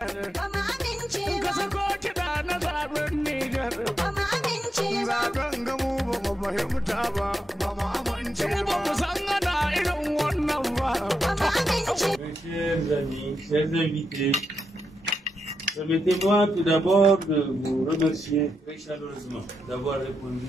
Mes chers amis, chers invités, permettez-moi tout d'abord de vous remercier très chaleureusement d'avoir répondu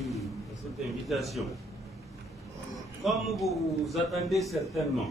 à cette invitation. Comme vous vous attendez certainement,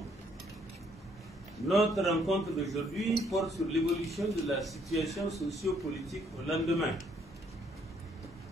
notre rencontre d'aujourd'hui porte sur l'évolution de la situation sociopolitique au lendemain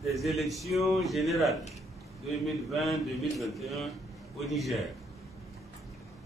des élections générales 2020-2021 au Niger.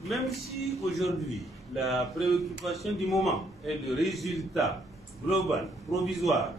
Même si aujourd'hui la préoccupation du moment est le résultat global, provisoire,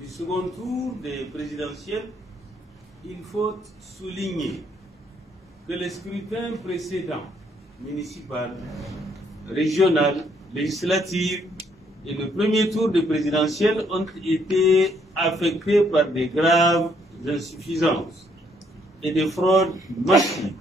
du second tour des présidentielles, il faut souligner que les scrutins précédents, municipal, régional, législatif et le premier tour des présidentielles ont été affectés par des graves insuffisances et des fraudes massives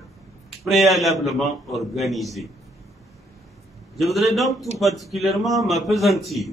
préalablement organisées. Je voudrais donc tout particulièrement m'apesantir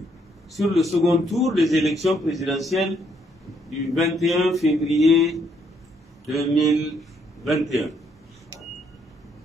sur le second tour des élections présidentielles du 21 février 2021.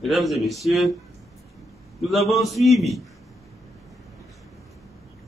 Mesdames et messieurs, nous avons suivi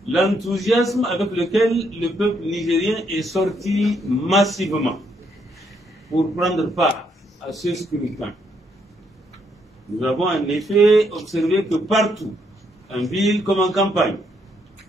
l'enthousiasme avec lequel le peuple nigérien est sorti massivement pour prendre part à ce scrutin. Nous avons en effet observé que partout, en ville comme en campagne,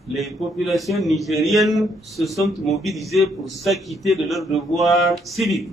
les populations nigériennes se sont mobilisées pour s'acquitter de leurs devoirs civiques,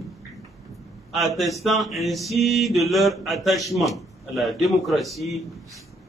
attestant ainsi de leur attachement à la démocratie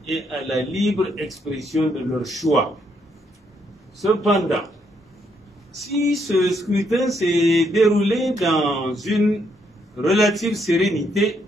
et à la libre expression de leurs choix. Cependant, si ce scrutin s'est déroulé dans une relative sérénité,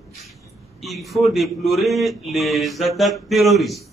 il faut déplorer les attaques terroristes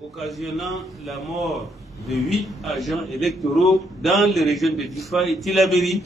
occasionnant la mort de huit agents électoraux dans les régions de Difa et Tilaberi,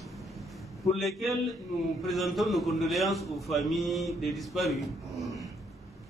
pour lesquels nous présentons nos condoléances aux familles des disparus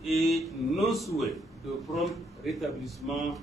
et nos souhaits de prompt rétablissement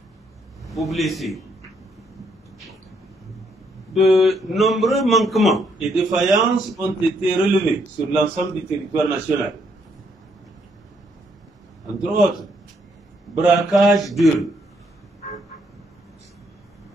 aux blessés. De nombreux manquements et défaillances ont été relevés sur l'ensemble du territoire national. Entre autres, braquage d'urnes,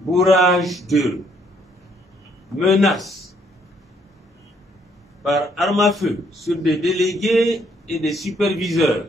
bourrage d'urnes, menaces par arme à feu sur des délégués et des superviseurs,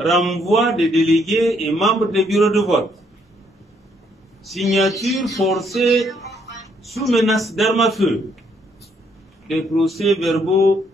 renvoi des délégués et membres des bureaux de vote, signature forcée sous menace d'arme à feu, des procès verbaux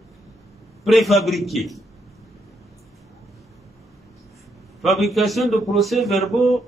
préfabriqués, fabrication de procès verbaux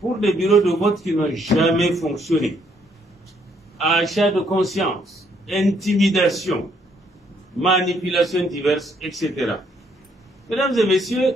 pour des bureaux de vote qui n'ont jamais fonctionné, achat de conscience, intimidation, manipulation diverses, etc. Mesdames et messieurs,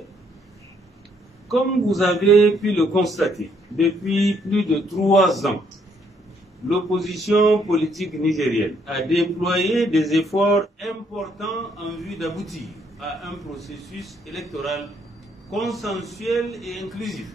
comme vous avez pu le constater, depuis plus de trois ans, l'opposition politique nigérienne a déployé des efforts importants en vue d'aboutir à un processus électoral consensuel et inclusif,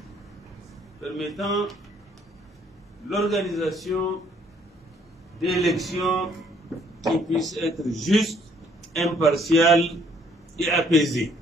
permettant l'organisation d'élections qui puissent être justes, impartiales et apaisées.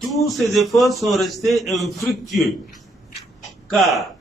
Tous ces efforts sont restés infructueux, car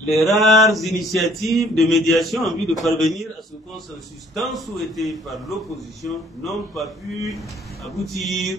les rares initiatives de médiation en vue de parvenir à ce consensus tant souhaité par l'opposition n'ont pas pu aboutir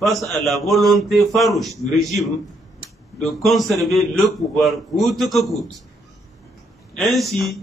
face à la volonté farouche du régime de conserver le pouvoir coûte que coûte. Ainsi,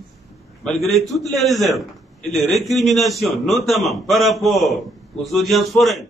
malgré toutes les réserves et les récriminations, notamment par rapport aux audiences foraines,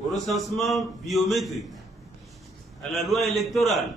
au recensement biométrique, à la loi électorale,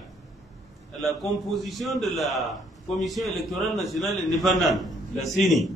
à la composition de la Commission électorale nationale indépendante, la CENI,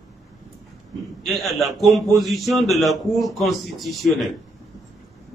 et à la composition de la Cour constitutionnelle.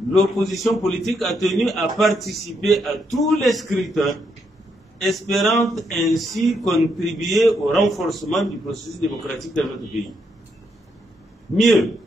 L'opposition politique a tenu à participer à tous les scrutins, espérant ainsi contribuer au renforcement du processus démocratique dans notre pays. Mieux,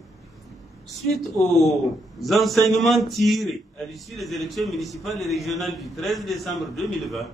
suite aux enseignements tirés à l'issue des élections municipales et régionales du 13 décembre 2020,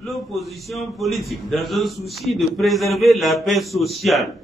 l'opposition politique, dans un souci de préserver la paix sociale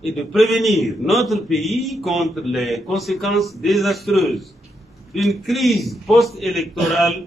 et de prévenir notre pays contre les conséquences désastreuses d'une crise post-électorale,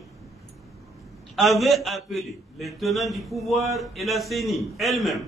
avait appelé les tenants du pouvoir et la CENI elle-même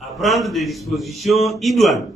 à prendre des dispositions idoines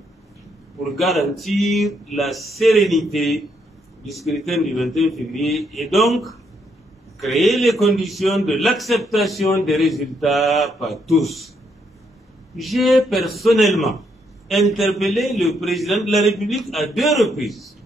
pour garantir la sérénité du scrutin du 21 février et donc créer les conditions de l'acceptation des résultats par tous. J'ai personnellement interpellé le président de la République à deux reprises.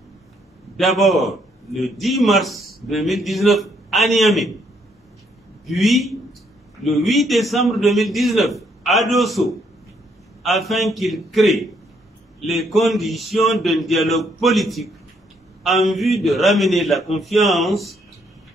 D'abord le 10 mars 2019 à Niamey, puis le 8 décembre 2019 à Dosso, afin qu'il crée les conditions d'un dialogue politique en vue de ramener la confiance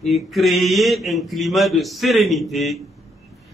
et créer un climat de sérénité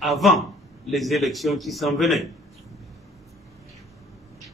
avant les élections qui s'en venaient.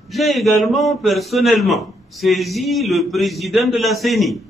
J'ai également personnellement saisi le président de la CENI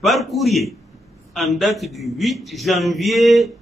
par courrier en date du 8 janvier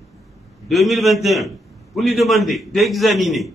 2021 pour lui demander d'examiner,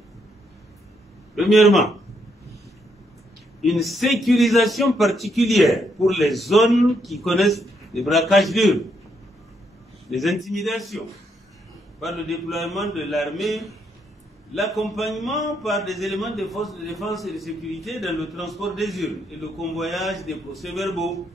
premièrement, une sécurisation particulière pour les zones qui connaissent des braquages durs, des intimidations, par le déploiement de l'armée, l'accompagnement par des éléments des forces de défense et de sécurité dans le transport des urnes et le convoyage des procès-verbaux,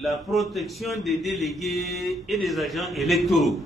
la protection des délégués et des agents électoraux.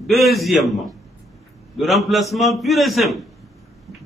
Deuxièmement, le remplacement pur et simple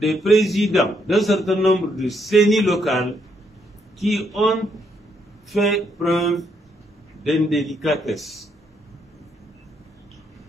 des présidents d'un certain nombre de CENI locales qui ont fait preuve d'indélicatesse.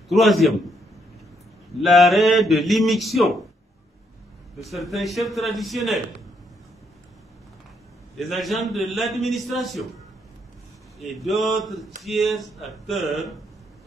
Troisièmement, l'arrêt de l'immixtion de certains chefs traditionnels, des agents de l'administration et d'autres tiers acteurs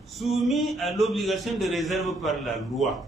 soumis à l'obligation de réserve par la loi.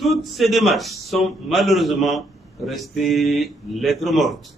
Toutes ces démarches sont malheureusement restées lettres mortes.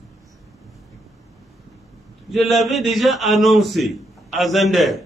Je l'avais déjà annoncé à Zender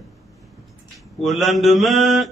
au lendemain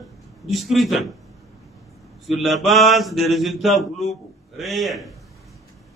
du scrutin sur la base des résultats globaux réels,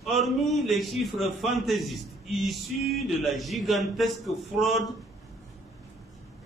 hormis les chiffres fantaisistes issus de la gigantesque fraude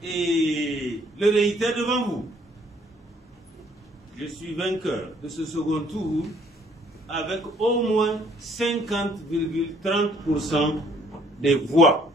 et le réitère devant vous. Je suis vainqueur de ce second tour avec au moins 50,30% des voix.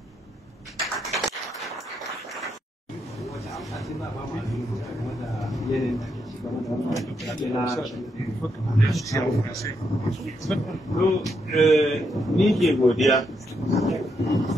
To, eh, ni ke godiya.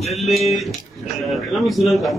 Lalle, eh, na musulun ka.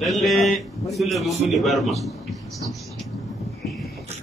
Lalle, Sule Mumuni Barma.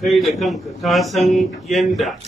Kai da kanka ka san yanda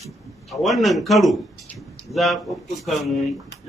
a wannan karo zaɓuɓɓukan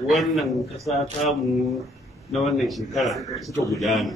wannan ƙasa tamu na wannan shekara suka gudana.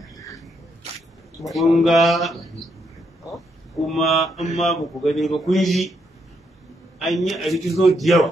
Kun ga kuma an ma ba ku gani ba kun ji an yi a rikizo da yawa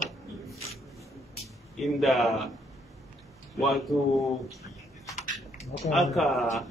inda wato aka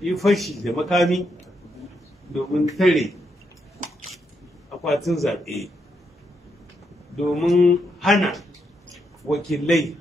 yi fashi da makami domin tare akwatin zaɓe domin hana wakilai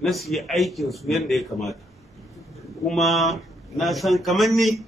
na su yi aikinsu yadda ya kamata. Kuma na san kamar ni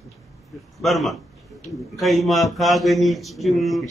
barma kai ma ka gani cikin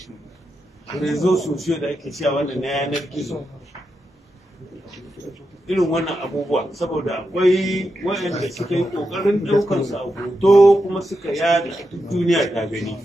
rezo sosiyo da ake cewa wanda na yanar gizo. Irin wannan abubuwa. Saboda akwai waɗanda suka yi ƙoƙarin ɗaukar su a hoto kuma suka yada duniya ta gani.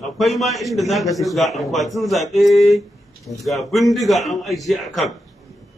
Akwai ma inda za ka ga akwatin zaɓe ga bindiga an ajiye a kan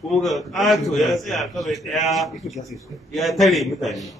kuma ga ƙato ya tsaya kawai ɗaya ya tare mutane.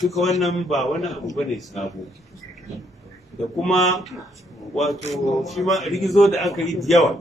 Duka wannan ba wani abu ba ne sabo. Da kuma wato shi ma rigizo da aka yi yawa.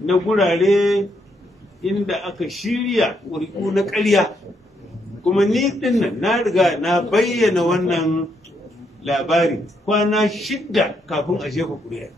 Na gurare inda aka shirya ƙuri'u na ƙarya. Kuma ni ɗin nan na riga na bayyana wannan labari kwana shidda kafin a jefa ƙuri'a.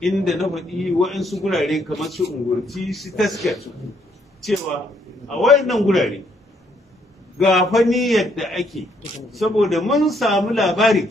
Inda na faɗi waɗansu gurare kamar su ungurci su taskar cewa a wayannan gurare ga fani yadda ake. Saboda mun samu labari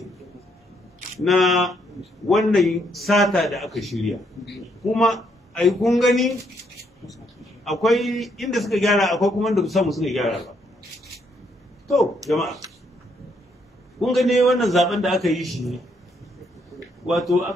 na wannan sata da aka shirya. Kuma ai kun gani akwai inda suka gyara akwai kuma inda samu suka gyara ba. To jama'a kun gani wannan zaɓen da aka yi shi ne wato a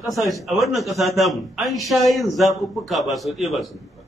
a wannan ƙasa tamu an sha yin zaɓuɓɓuka ba sau ɗaya ba sau ba.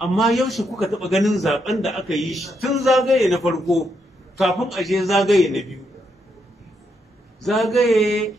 Amma yaushe kuka taɓa ganin zaɓen da aka yi shi tun zagaye na farko kafin a je zagaye na biyu? Zagaye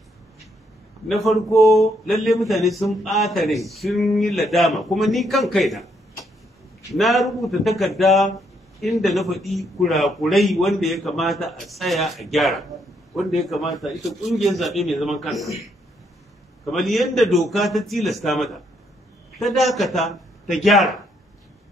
na farko lalle mutane sun ɓata rai sun yi ladama kuma ni kan kaina na rubuta takarda inda na faɗi kurakurai wanda ya kamata a tsaya a gyara wanda ya kamata ita ƙungiyar zaɓe mai zaman kanta. Kamar yadda doka ta tilasta mata ta dakata ta gyara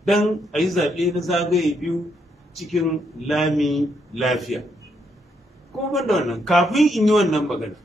don a yi zaɓe na zagaye biyu cikin lami lafiya. Kuma ban da wannan kafin in yi wannan magana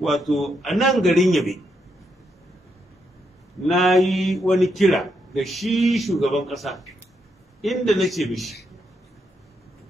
wato a nan garin yabe na yi wani kira ga shi shugaban ƙasa inda na ce mishi.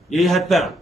Ya yi hattara.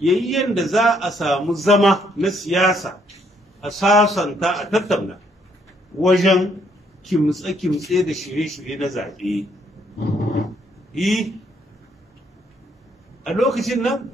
Ya yi yadda za a samu zama na siyasa a sasanta a tattauna wajen kimtse-kimtse da shirye-shirye na zaɓe. Yi. A lokacin nan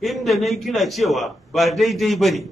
inda na kira cewa ba daidai ba ne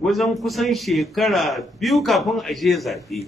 wajen kusan shekara biyu kafin a je zaɓe.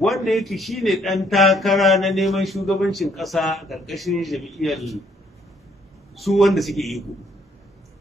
Wanda yake shine ɗan takara na neman shugabancin ƙasa a ƙarƙashin jam'iyyar su wanda suke iko.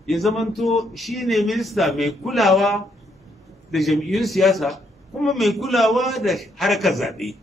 Ya zamanto shine minista mai kulawa da jam'iyyun siyasa kuma mai kulawa da harkar zaɓe.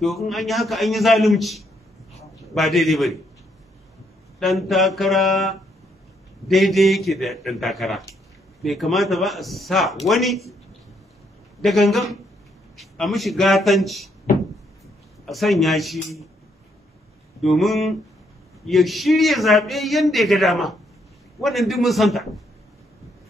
To in an yi haka an yi zalunci. Ba daidai ba ne. Ɗan takara daidai yake da ɗan takara. Bai kamata ba a sa wani da gangan a mishi gatanci a sanya shi domin ya shirya zaɓe yadda ya ga dama. Wannan duk mun santa.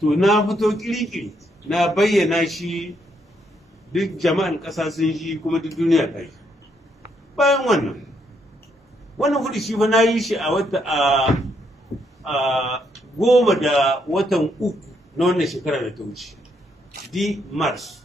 To na fito kirikiri na bayyana shi duk jama'an ƙasa sun shi kuma duk duniya ta yi bayan wannan wannan huɗu shi fa na yi shi a wata a a goma da watan uku na wannan shekara da ta wuce di mars.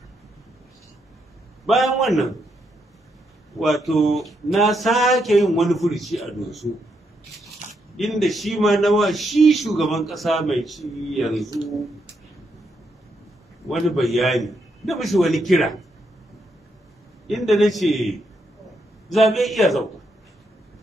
Bayan wannan wato na sake yin wani furuci a doso inda shi ma nawa shi shugaban ƙasa mai ci yanzu wani bayani na mishi wani kira inda na ce zaɓe iya zauka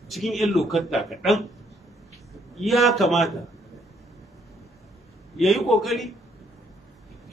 cikin 'yan lokata kaɗan ya kamata ya yi ƙoƙari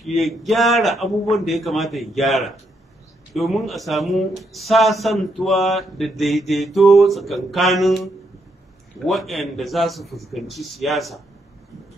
ya gyara abubuwan da ya kamata ya gyara. Domin a samu sasantuwa da daidaito tsakankanin waɗanda za su fuskanci siyasa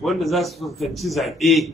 wanda za su fuskanci zaɓe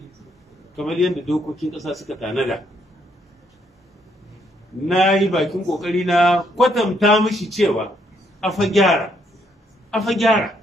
kamar yadda dokokin ƙasa suka tanada. Na yi bakin ƙoƙari na kwatanta mishi cewa a fa gyara a fa gyara.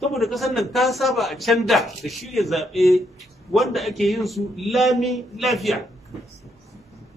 Saboda ƙasar nan ta saba a can da da shirya zaɓe wanda ake yin su lami lafiya.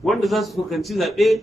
Wanda za su fuskanci zaɓe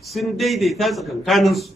sun daidaita tsakankaninsu.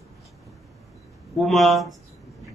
Kuma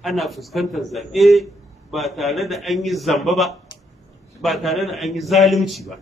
ana fuskantar zaɓe ba tare da an yi zamba ba ba tare da an yi zalunci ba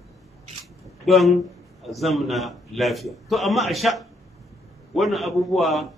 don a zamna lafiya. To amma a sha wannan abubuwa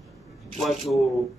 wato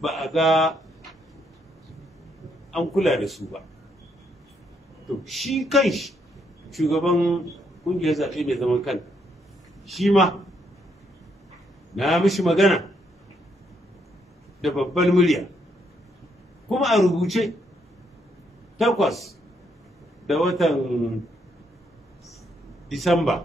ba a ga an kula da su ba. To shi kan shi shugaban ƙungiyar zaɓe mai zaman kanta shi ma na mishi magana da babbar murya. Kuma a rubuce takwas da watan disamba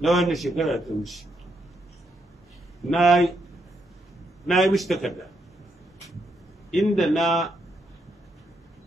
na wannan shekara ta wuce. Na yi mishi takarda inda na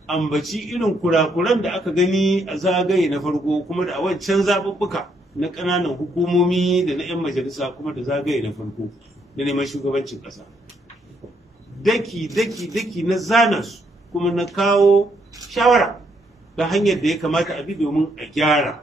ambaci irin kurakuran da aka gani a zagaye na farko kuma da a wancan zaɓuɓɓuka. Na ƙananan hukumomi da na 'yan majalisa kuma da zagaye na farko da neman shugabancin ƙasa. Daki daki daki na zana su kuma na kawo shawara da hanyar da ya kamata a bi domin a gyara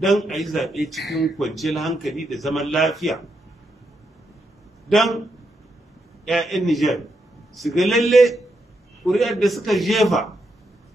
don a yi zaɓe cikin kwanciyar hankali da zaman lafiya. Don 'ya'yan Nijar su ga lalle ƙuri'ar da suka jefa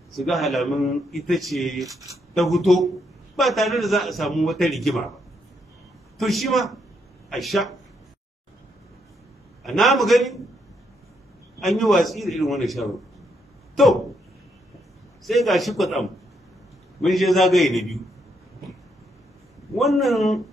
su ga halamun ita ce ta huto ba tare da za a samu wata rigima ba. To shi ma a sha a namu gani an yi watsi da irin wannan shawar to sai ga shi kwatsam mun je zagaye na biyu. Wannan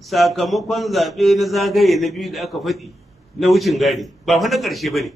sakamakon zaɓe na zagaye na biyu da aka faɗi na wucin gadi ba fa na ƙarshe ba ne.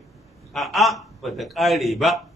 A'a ba ta ƙare ba.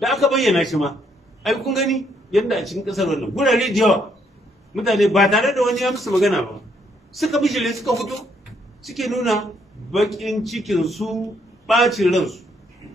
Da aka bayyana shi ma ai kun gani yadda a cikin ƙasar wannan. Gurare da yawa mutane ba tare da wani ya musu magana ba suka bijire suka fito suke nuna baƙin cikin su ɓacin ransu.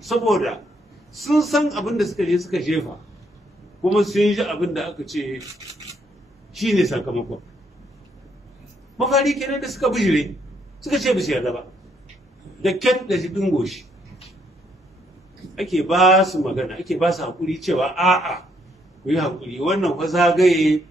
Saboda sun san abin da suka je suka jefa kuma sun ji abin da aka ce shi ne sakamakon. Mafari kenan da suka bijire suka ce bisu yarda ba. Da kyan da shi goshi ake ba su magana ake ba su haƙuri cewa a'a ku yi haƙuri wannan fa zagaye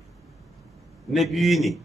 na biyu ne.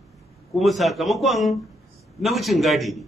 Kuma sakamakon na wucin gadi ne.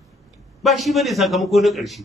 Ba shi ba ne sakamako na ƙarshe.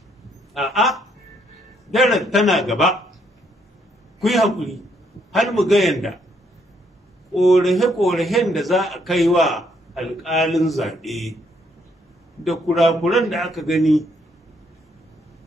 A'a daren tana gaba. Ku yi haƙuri har mu ga yanda ƙorahe-ƙorahen da za a kai wa alƙalin zaɓe da kurakuran da aka gani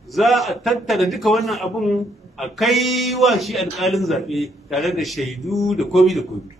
za a tattara duka wannan abun a kai wa shi alƙalin zaɓe tare da shaidu da komi da komi.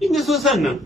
In ya so sannan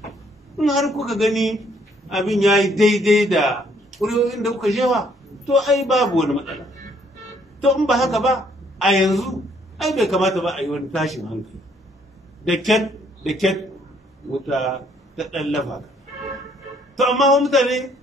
in har kuka gani abin ya yi daidai da ƙuri'o'in da kuka shewa to ai babu wani matsala. To in ba haka ba a yanzu ai bai kamata ba a yi wani tashin hankali. Da ket da ket wuta ta ɗan lafa to amma wa mutane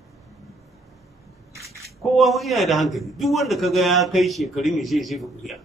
kowa yana da hankali. Duk wanda kaga ya kai shekarun ya shi shefa kuriya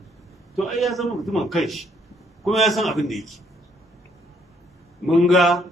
to ai ya zama mutumin kanshi kuma ya san abin da yake. Mun ga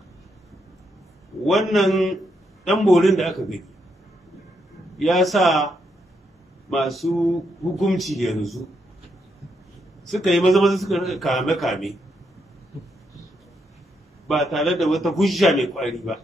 wannan ɗan borin da aka gani ya sa masu hukumci yanzu suka yi maza maza suka kame kame ba tare da wata hujja mai kwari ba.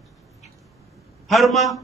Har ma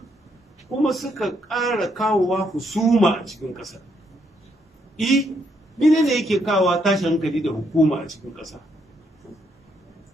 kuma suka ƙara kawowa husuma a cikin ƙasa i mene ne yake kawowa tashin hankali da hukuma a cikin ƙasa?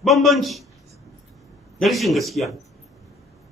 Bambanci da rashin gaskiya.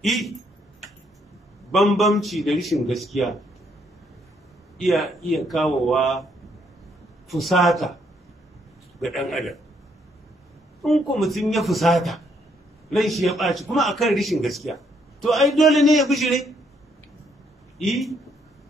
I bambamci da rashin gaskiya iya iya kawowa fusata ga ɗan adam. In ko mutum ya fusata ran shi ya ɓaci kuma akan rashin gaskiya to ai dole ne ya bishire yi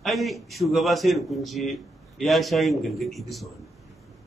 ai shugaba sai da kunce ya sha yin gargaɗi bisa wani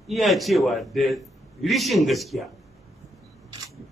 iya cewa da rishin gaskiya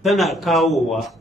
tana kawowa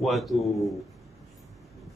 wato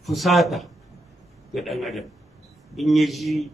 fusata ga ɗan adam. In ya ji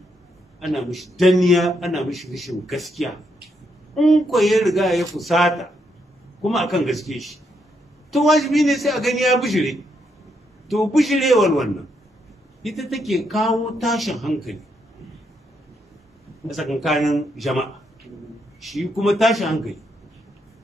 ana mishi danniya ana mishi rishin gaskiya. In ko ya riga ya fusata kuma akan gaske shi. To wajibi ne sai a gani ya bishire to bishirewar wannan ita take kawo tashin hankali. A tsakankanin jama'a. Shi kuma tashin hankali.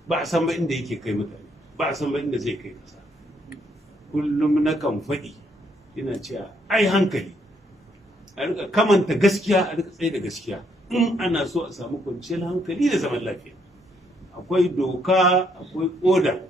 Ba a san ba inda yake kai mutane ba a san ba inda zai kai kasa. Kullum na kan faɗi ina cewa ai hankali. A riƙa kamanta gaskiya a riƙa tsaye da gaskiya. In ana so a samu kwanciyar hankali da zaman lafiya. Akwai doka akwai oda.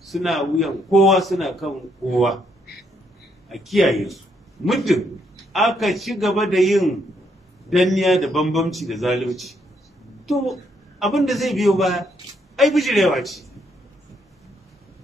Suna wuyan kowa suna kan kowa. A kiyaye su. Muddin aka ci gaba da yin danniya da bambamci da zalunci. To abin da zai biyo ba ai bijirewa ce.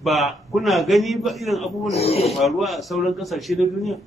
Ba kuna gani ba irin abubuwan da suke faruwa a sauran ƙasashe na duniya?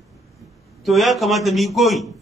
To ya kamata mu yi koyi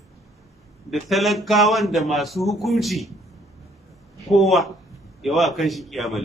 da talakawan da masu hukunci kowa yawa kan shi kiyamar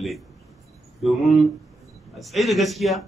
domin a tsaye da gaskiya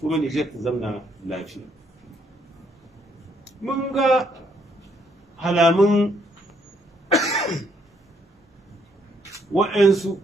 kuma Nijar ta zamna lafiya. Mun ga halamun waɗansu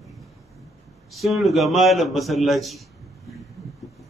sun riga malam masallaci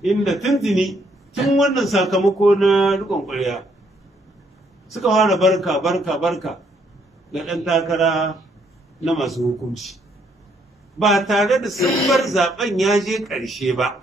inda tuntuni tun wannan sakamako na rikon ƙwarya suka fara barka barka barka ga ɗan takara na masu hukunci. ba tare da sabbar zaɓen ya je ƙarshe ba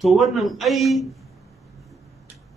to wannan ai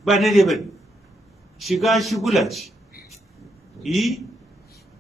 ba daidai ba shiga shigula ce yi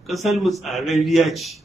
ƙasar mu tsararriya ce.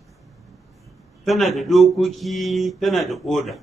Tana da dokoki tana da oda.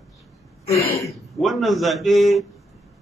Wannan zaɓe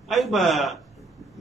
ai ba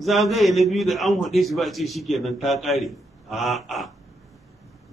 zagaye na biyu da an haɗe shi ba ce shikenan ta ƙare. A'a.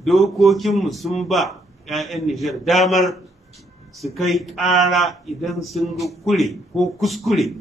Dokokinmu sun ba 'ya'yan Nijar damar su kai ƙara idan sun ga kure ko kuskure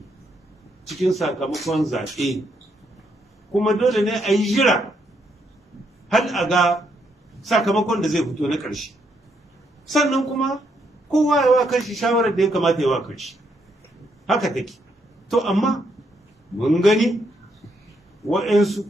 cikin sakamakon zaɓe. Kuma dole ne a yi jira har a ga sakamakon da zai fito na ƙarshe. Sannan kuma kowa ya wa kanshi shawarar da ya kamata ya wa kanshi. Haka take. To amma mun gani wa'yansu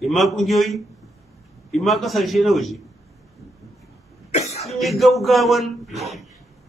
imma ƙungiyoyi imma ƙasashe na waje sun yi gaugawan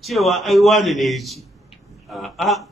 cewa ai wani ne ya ci. A'a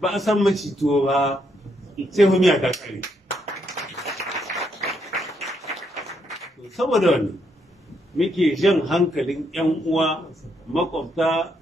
ba a san macito ba sai humiya ta kare saboda wannan muke jan hankalin 'yan uwa makwabta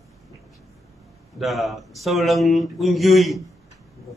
da sauran ƙungiyoyi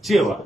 cewa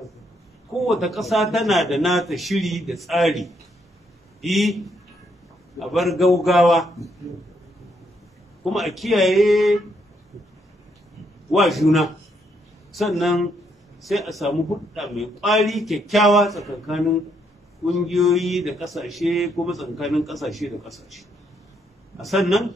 kowace ƙasa tana da nata shiri da tsari. Yi a bar gaugawa kuma a kiyaye wa juna. Sannan sai a samu hudda mai ƙwari kyakkyawa tsakankanin ƙungiyoyi da ƙasashe kuma tsakanin ƙasashe da ƙasashe a sannan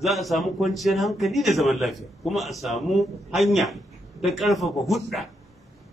za a samu kwanciyar hankali da zaman lafiya kuma a samu hanya ta ƙarfafa hudda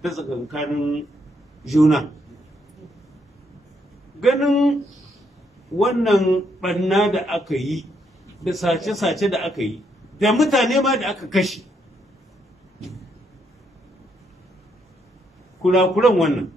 ta tsakankanin juna. Ganin wannan ɓanna da aka yi da sace-sace da aka yi da mutane ma da aka kashe kurakuran wannan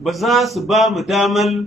ba za su ba mu damar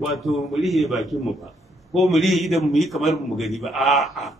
wato mu rihe bakinmu ba ko mu rihe idan mu yi kamar mu gani ba. A'a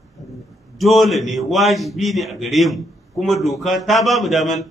dole ne wajibi ne a gare mu kuma doka ta ba mu damar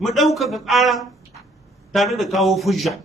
mu ɗaukaka ƙara tare da kawo fujja.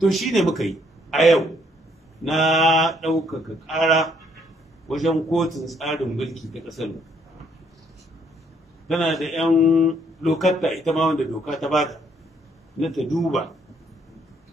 To shi ne muka yi a yau na ɗaukaka ƙara wajen kotun tsarin mulki ta ƙasar tana da 'yan lokatta ita ma wanda doka ta ba da na ta duba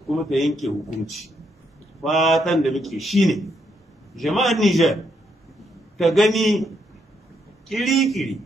kuma ta yanke hukunci. Fatan da muke shine jama'ar Nijar ta gani kiri-kiri.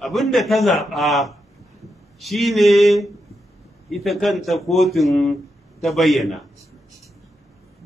Abinda ta zaɓa shine ita kanta kotun ta bayyana.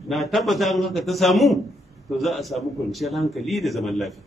Na tabbata an haka ta samu to za a samu kwanciyar hankali da zaman lafiya.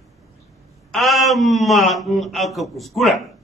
Amma in aka kuskura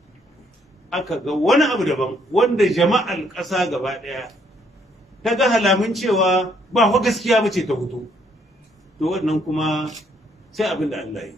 aka ga wani abu daban wanda jama'ar ƙasa gaba ɗaya ta ga halamun cewa ba fa gaskiya ba ce ta fito. To wannan kuma sai abin da Allah yi.